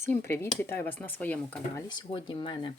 Всім привіт! Вітаю вас на своєму каналі. Сьогодні в мене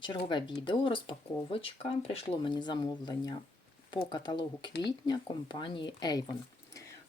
чергове відео, розпаковочка. Прийшло мені замовлення по каталогу квітня компанії Avon.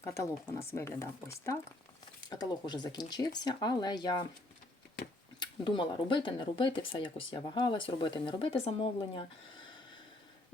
Каталог у нас виглядав ось так. Каталог уже закінчився, але я думала робити, не робити, все якось я вагалась, робити, не робити замовлення.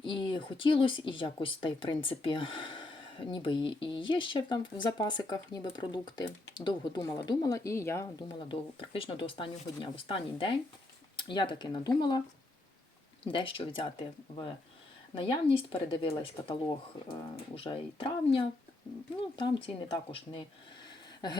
І хотілося, і якось, та й в принципі, ніби і є ще там в запасиках, ніби продукти. Довго думала, думала, і я думала до, практично до останнього дня. В останній день я таки надумала дещо взяти в наявність, передивилась каталог е, уже і травня. Ну, Там ціни також не,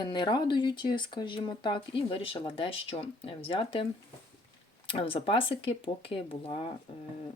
не радують, скажімо так, і вирішила дещо взяти запасики, поки була е,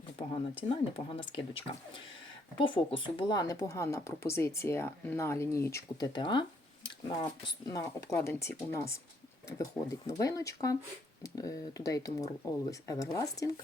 непогана ціна і непогана скидочка. По фокусу була непогана пропозиція на лінієчку ТТА. На на обкладинці у нас виходить новиночка Today Tomorrow Always Everlasting.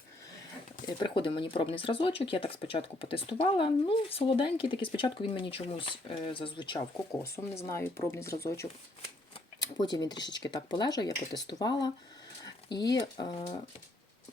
Приходив мені пробний зразочок, я так спочатку потестувала. Ну, солоденький, такий спочатку він мені чомусь зазвучав кокосом, не знаю, пробний зразочок. Потім він трішечки так полежав, я потестувала. І е,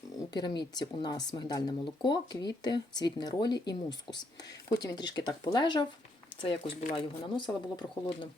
у пірамідці у нас мигдальне молоко, квіти, цвітне ролі і мускус. Потім він трішки так полежав. Це якось була його наносила, було прохолодно.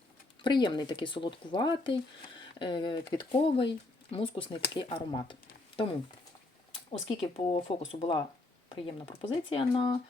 Приємний такий солодкуватий, квітковий, мускусний такий аромат. Тому, оскільки по фокусу була приємна пропозиція на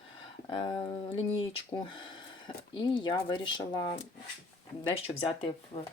е, лінієчку, і я вирішила дещо взяти в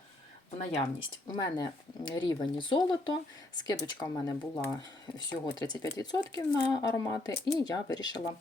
в наявність. У мене рівень золото, скидочка у мене була всього 35% на аромати, і я вирішила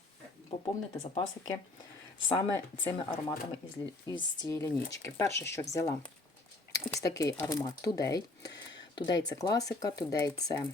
поповнити запасики саме цими ароматами із, цієї лінійки. Перше, що взяла ось такий аромат Today. Today це класика, Today це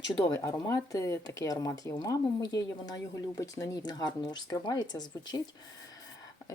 чудовий аромат. Такий аромат є у мами моєї, вона його любить. На ній він гарно розкривається, звучить.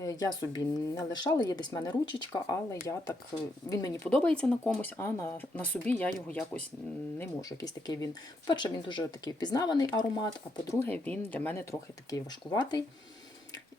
Е, я собі не лишала, є десь в мене ручечка, але я так, е, він мені подобається на комусь, а на на собі я його якось не можу. Якийсь такий він, По-перше, він дуже такий впізнаваний аромат, а по-друге, він для мене трохи такий важкуватий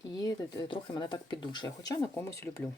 і е, трохи мене так піддушує, хоча на комусь люблю.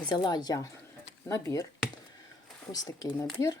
Взяла я набір, ось такий набір,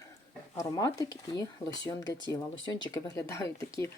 ароматик і лосьон для тіла. Лосьончики виглядають такі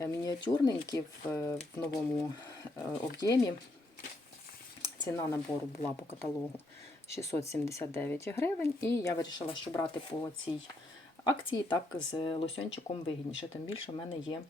мініатюрненькі в новому об'ємі. Ціна набору була по каталогу 679 гривень, і я вирішила, що брати по цій акції так з лосьончиком вигідніше. Тим більше в мене є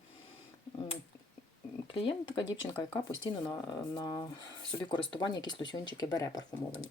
клієнт, така дівчинка, яка постійно на на собі користування якісь лосьончики бере парфумовані.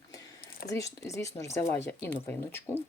Звісно ж, взяла я і новиночку.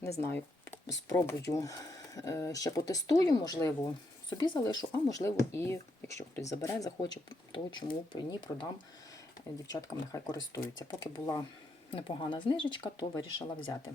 Не знаю, спробую е, ще потестую, можливо, собі залишу, а можливо, і якщо хтось забере, захоче, то чому ні продам дівчаткам нехай користуються. Поки була непогана знижечка, то вирішила взяти.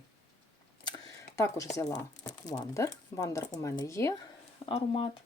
Також взяла вандер. Вандер у мене є аромат.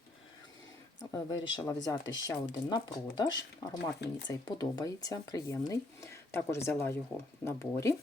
Е, вирішила взяти ще один на продаж. Аромат мені цей подобається, приємний. Також взяла його в наборі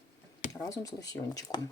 разом з лосьончиком.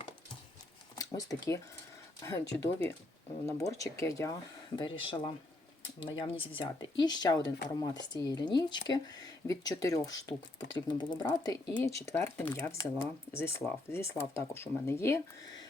Ось такі чудові е, наборчики я вирішила наявність взяти. І ще один аромат з цієї лінійки. Від чотирьох штук потрібно було брати, і четвертим я взяла зіслав. Зіслав також у мене є.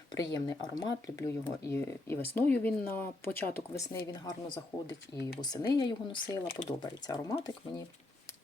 Приємний аромат, люблю його і і весною він на початок весни він гарно заходить, і восени я його носила. Подобається ароматик мені,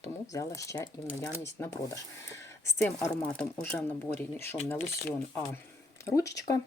тому взяла ще і в наявність на продаж. З цим ароматом уже в наборі йшов не лосьйон, а ручечка.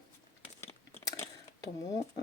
Тому е,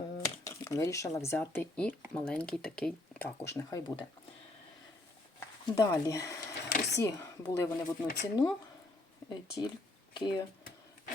вирішила взяти і маленький такий також, нехай буде. Далі, усі були вони в одну ціну, е, тільки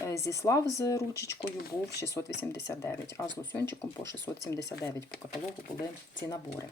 е, зіслав з ручечкою був 689, а з лосьончиком по 679 по каталогу були ці набори.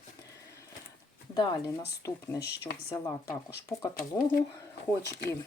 Далі, наступне, що взяла також по каталогу, хоч і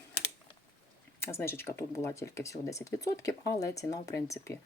Знижечка тут була тільки всього 10%, але ціна, в принципі,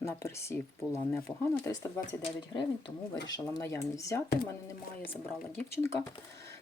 на персів була непогана, 329 гривень, тому вирішила наявність взяти. В мене немає, забрала дівчинка.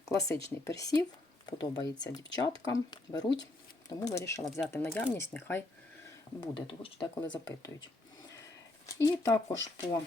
Класичний персів, подобається дівчаткам, беруть, тому вирішила взяти наявність, нехай буде, тому що деколи запитують. І також по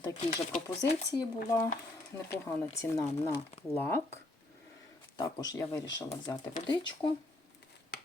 такій же пропозиції була непогана ціна на лак. Також я вирішила взяти водичку.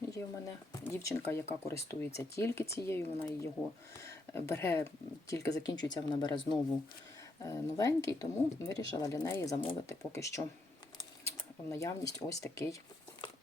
Є в мене дівчинка, яка користується тільки цією, вона його е, бере, тільки закінчується, вона бере знову е, новенький, тому вирішила для неї замовити поки що в наявність ось такий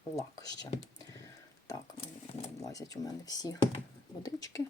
лак ще. Так, м, влазять у мене всі водички.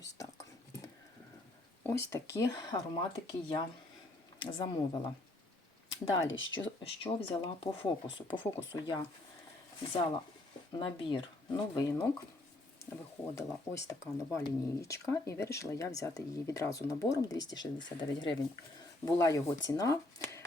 Ось так. Ось такі ароматики я замовила. Далі, що, що взяла по фокусу? По фокусу я взяла набір новинок. Виходила ось така нова лінієчка, і вирішила я взяти її відразу набором 269 гривень. Була його ціна.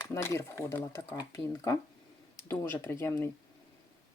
В набір входила така пінка, дуже приємний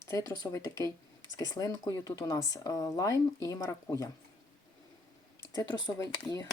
цитрусовий такий з кислинкою. Тут у нас е, лайм і маракуя. Цитрусовий і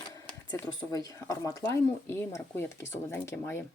цитрусовий аромат лайму, і маракуя такий солоденький має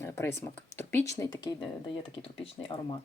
е, присмак. Тропічний, такий е, дає такий тропічний аромат.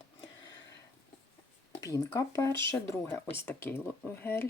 Пінка перше, друге ось такий гель.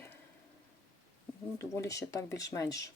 Ну, доволі ще так більш-менш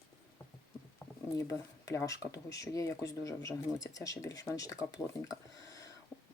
ніби пляшка, того що є якось дуже вже гнуться. Ця ще більш-менш така плотненька.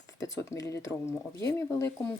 В 500 мл об'ємі великому.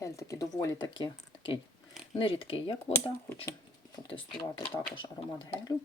Гель такий доволі таки, такий нерідкий, як вода. Хочу потестувати також аромат гелю.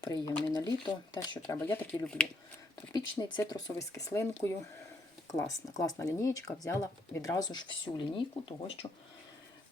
Приємний на літо, те, що треба. Я такий люблю. Тропічний, цитрусовий з кислинкою. Класна, класна лінієчка. Взяла відразу ж всю лінійку, того що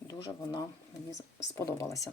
дуже вона мені сподобалася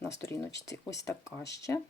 на сторіночці. Ось така ще.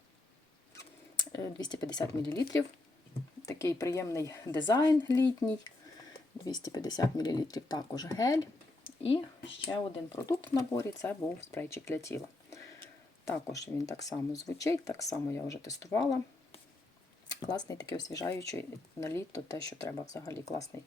Е, 250 мл. Такий приємний дизайн літній. 250 мл також гель. І ще один продукт в наборі це був спрейчик для тіла. Також він так само звучить, так само я вже тестувала. Класний такий освіжаючий на літо, те, що треба взагалі класний.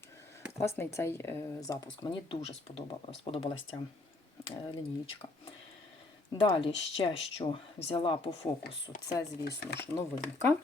Класний цей е, запуск. Мені дуже сподобала, сподобалась ця е, лінієчка. Далі ще що взяла по фокусу, це, звісно ж, новинка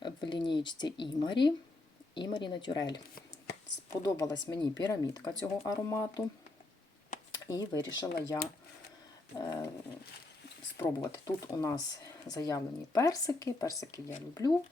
в лінієчці Імарі. Імарі Натюрель. Сподобалась мені пірамідка цього аромату. І вирішила я е, спробувати. Тут у нас заявлені персики. Персики я люблю.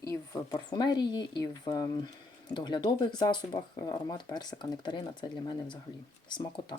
І в парфумерії, і в ем, доглядових засобах аромат персика, нектарина це для мене взагалі смакота.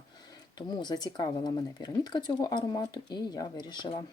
Тому зацікавила мене пірамідка цього аромату, і я вирішила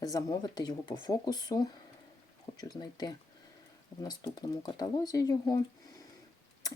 замовити його по фокусу. Хочу знайти в наступному каталозі його.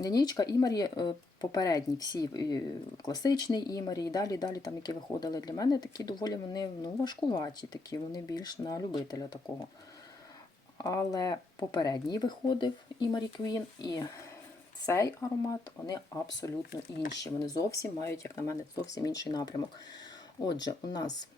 Лінійка Імарі е, попередні, всі е, класичний Імарі і далі, далі там, які виходили для мене, такі доволі вони ну, важкуваті, такі, вони більш на любителя такого. Але попередній виходив Імарі Queen і цей аромат, вони абсолютно інші. Вони зовсім мають, як на мене, зовсім інший напрямок. Отже, у нас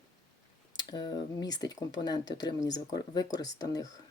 е, містить компоненти, отримані з використаних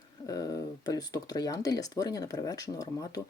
пелюсток троянди для створення неперевершеного аромату.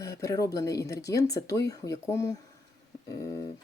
Е, Перероблений інгредієнт це той, у якому е,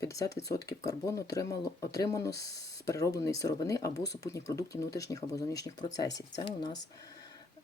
50% карбону отримало, отримано з переробленої сировини або супутніх продуктів внутрішніх або зовнішніх процесів. Це у нас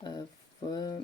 е, в,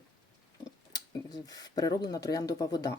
в перероблена трояндова вода.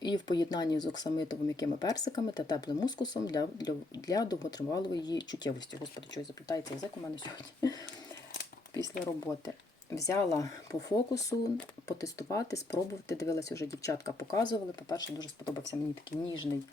І в поєднанні з оксамитовими м'якими персиками та теплим мускусом для, для, для довготривалої чуттєвості. Господи, щось заплітається язик у мене сьогодні після роботи. Взяла по фокусу, потестувати, спробувати. Дивилася, вже дівчатка показували. По-перше, дуже сподобався мені такий ніжний,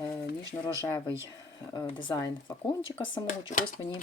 е, ніжно-рожевий е, дизайн флакончика самого. Чогось мені,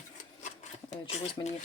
е, чогось мені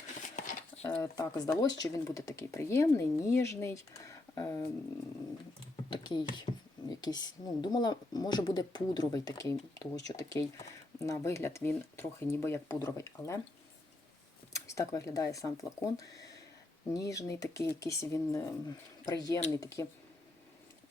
так здалося, що він буде такий приємний, ніжний, такий якийсь, ну, думала, може буде пудровий такий, тому що такий на вигляд він трохи ніби як пудровий, але ось так виглядає сам флакон. Ніжний, такий, якийсь він е, приємний. такий.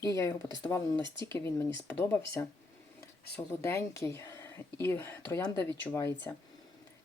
І я його потестувала, настільки він мені сподобався. Солоденький, і троянда відчувається,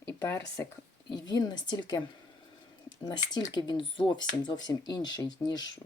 і персик. І він настільки, настільки він зовсім зовсім інший, ніж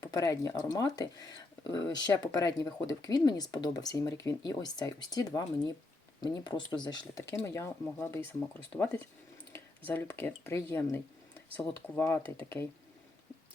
попередні аромати. Е, Ще попередній виходив квін, мені сподобався і Марі Квін. І ось цей. Ось ці два мені, мені просто зайшли. Такими я могла би і сама користуватись. Залюбки приємний, солодкуватий такий.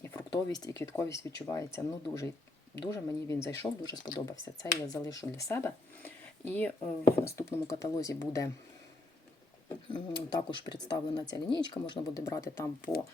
І фруктовість, і квітковість відчувається. Ну, дуже, дуже мені він зайшов, дуже сподобався. Це я залишу для себе. І е, в наступному каталозі буде також представлена ця лінійка. Можна буде брати там по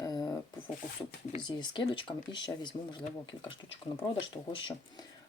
е, по фокусу зі скидочками і ще візьму, можливо, кілька штучок на продаж, того що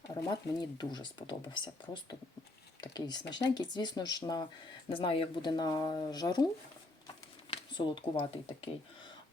аромат мені дуже сподобався. Просто такий смачненький. Звісно ж, на, не знаю, як буде на жару, солодкуватий такий.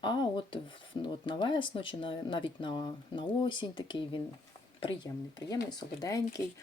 А от, от на весну чи на, навіть на, на осінь такий він приємний, приємний, солоденький.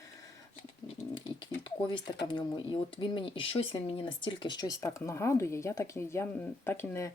І квітковість така в ньому. І от він мені, і щось він мені настільки щось так нагадує. Я так і, я так і не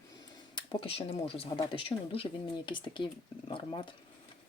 поки що не можу згадати, що ну дуже він мені якийсь такий аромат,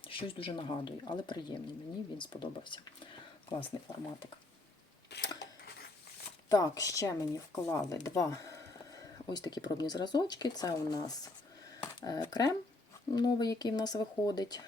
щось дуже нагадує, але приємний. Мені він сподобався. Класний форматик. Так, ще мені вклали два ось такі пробні зразочки. Це у нас е, крем новий, який в нас виходить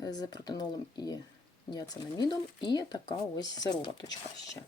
е, з протинолом і ніацинамідом. І така ось сироваточка ще.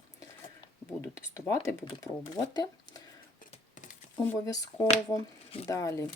Буду тестувати, буду пробувати обов'язково. Далі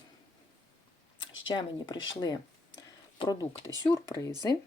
ще мені прийшли продукти сюрпризи.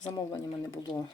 Замовлення в мене було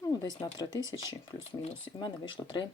ну, десь на 3 тисячі, плюс-мінус. І в мене вийшло три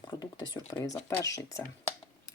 продукти сюрприза. Перший це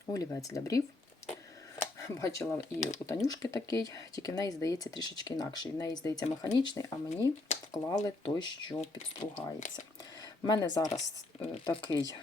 олівець для брів. Бачила і у Танюшки такий, тільки в неї, здається, трішечки інакший. В неї, здається, механічний, а мені вклали той, що підстругається. У мене зараз е, такий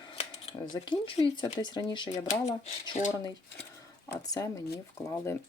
е, закінчується. Десь раніше я брала чорний, а це мені вклали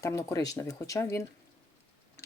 темно-коричневий. Хоча він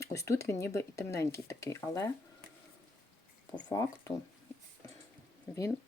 ось тут він ніби і темненький такий, але по факту він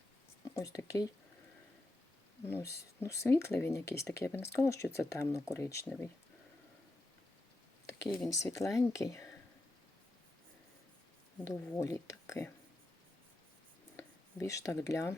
ось такий ну, ну, світлий він якийсь такий. Я би не сказала, що це темно-коричневий. Такий він світленький, доволі таки. Більш так для,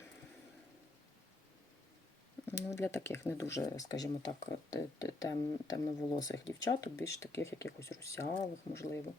ну, для таких не дуже, скажімо так, те- тем, темноволосих дівчаток, більш таких якихось русявих, можливо,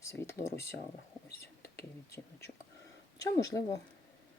світло-русявих. Ось такий відтіночок. Хоча, можливо,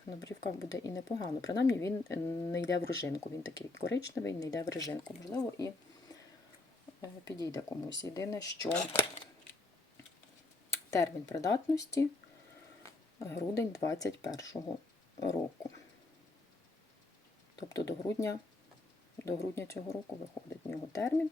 на брівках буде і непогано. Принаймні він не йде в режинку. Він такий коричневий, не йде в режинку. Можливо, і е, підійде комусь. Єдине, що термін придатності грудень 21 року. Тобто до грудня, до грудня цього року виходить в нього термін.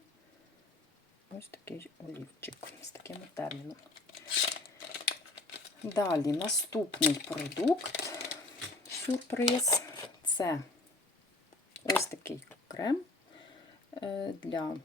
Ось такий олівчик з таким терміном. Далі наступний продукт, сюрприз. Це ось такий крем е, для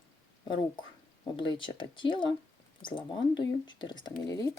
рук, обличчя та тіла з лавандою 400 мл.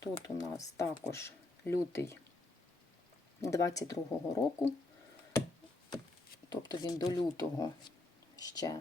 Тут у нас також лютий 22-го року, тобто він до лютого ще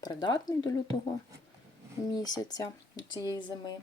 придатний до лютого місяця цієї зими.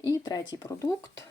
І третій продукт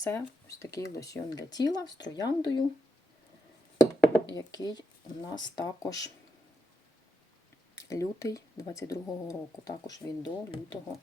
це ось такий лосьйон для тіла з трояндою, який у нас також лютий 22-го року. Також він до лютого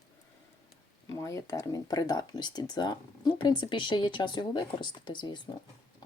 має термін придатності. За, ну, в принципі, ще є час його використати, звісно.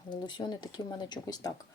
Але лосьйони такі в мене чогось так.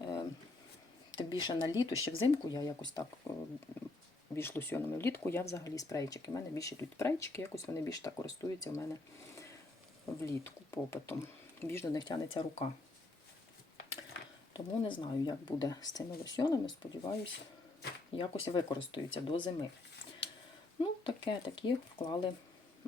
Е, тим більше на літо, ще взимку я якось так е, більш лосьонами. Влітку я взагалі спрейчики. У мене більше йдуть спрейчики, якось вони більш так користуються в мене влітку попитом. Більш до них тянеться рука. Тому не знаю, як буде з цими лосьонами. Сподіваюся, якось використаються до зими. Ну, таке, такі вклали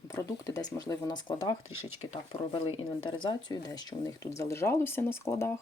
продукти, десь, можливо, на складах, трішечки так провели інвентаризацію, дещо в них тут залежалося на складах.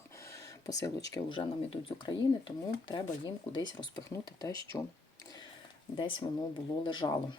Посилочки вже нам йдуть з України, тому треба їм кудись розпихнути те, що десь воно було лежало.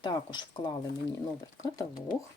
Також вклали мені новий каталог.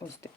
Ось такий.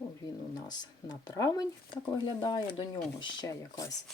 О, Він у нас на травень так виглядає. До нього ще якась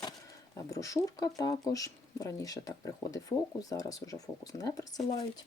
брошурка також. Раніше так приходив фокус, зараз уже фокус не присилають.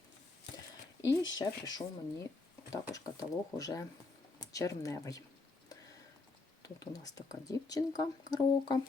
І ще прийшов мені також каталог уже червневий. Тут у нас така дівчинка караока.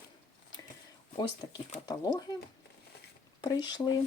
Ось такі каталоги прийшли.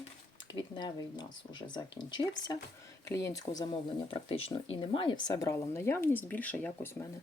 Квітневий у нас вже закінчився. Клієнтського замовлення практично і немає. Все брала в наявність, більше якось в мене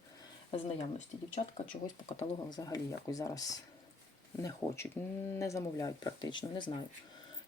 з наявності. Дівчатка чогось по каталогам взагалі якось зараз не хочуть, не замовляють практично, не знаю.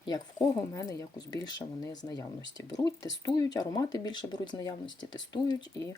Як в кого в мене якось більше вони з наявності беруть, тестують, аромати більше беруть з наявності, тестують і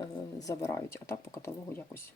е, забирають. А так по каталогу якось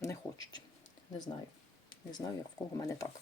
не хочуть. Не знаю. Не знаю, як в кого в мене так.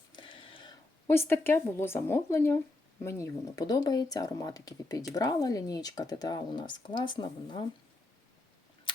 Ось таке було замовлення. Мені воно подобається, ароматики підібрала, лінійка ТТА у нас класна, вона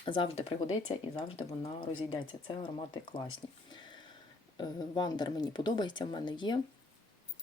завжди пригодиться і завжди вона розійдеться. Це аромати класні. Е, Вандер мені подобається, в мене є.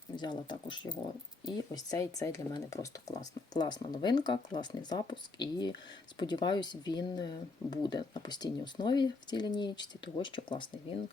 Взяла також його. І ось цей це для мене просто класно. Класна новинка, класний запуск. І сподіваюсь, він е, буде на постійній основі в цій лінієчці, того що класний він.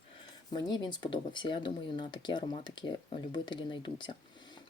Мені він сподобався. Я думаю, на такі ароматики любителі знайдуться.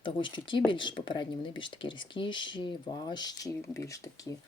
Того, що ті більш попередні, вони більш такі різкіші, важчі, більш такі.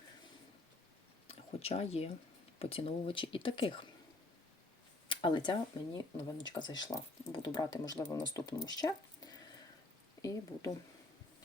Хоча є поціновувачі і таких. Але ця мені новиночка зайшла. Буду брати, можливо, в наступному ще. І буду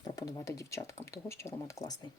пропонувати дівчаткам, того що аромат класний.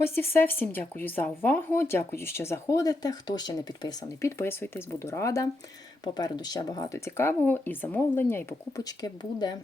Ось і все. Всім дякую за увагу. Дякую, що заходите. Хто ще не підписаний, підписуйтесь, буду рада. Попереду ще багато цікавого, і замовлення, і покупочки буде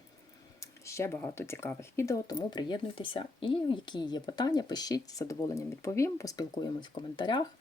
ще багато цікавих відео, тому приєднуйтеся. І які є питання, пишіть, з задоволенням відповім, поспілкуємось в коментарях.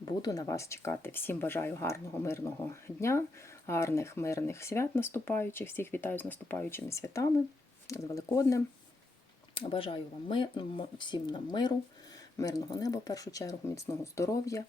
Буду на вас чекати. Всім бажаю гарного, мирного дня, гарних мирних свят наступаючих. Всіх вітаю з наступаючими святами, з Великоднем. Бажаю вам ми, всім нам миру, мирного неба в першу чергу, міцного здоров'я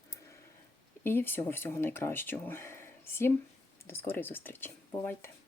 і всього-всього найкращого. Всім до скорої зустрічі. Бувайте!